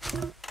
Ja.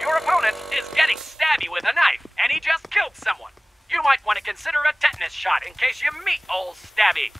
Your opponent is getting stabby with a knife, and he just killed someone. You might want to consider a tetanus shot in case you meet old Stabby.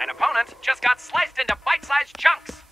An opponent just got sliced into bite-sized chunks.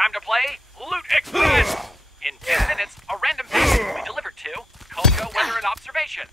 Time to play Loot Express! In 10 minutes, a random package will be delivered to Colco Weather and Observation.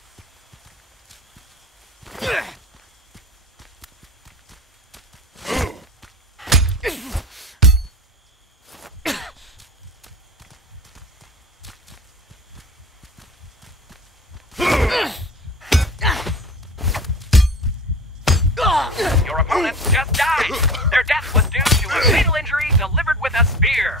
opponents just died. Their death was due to a fatal injury delivered with a spear.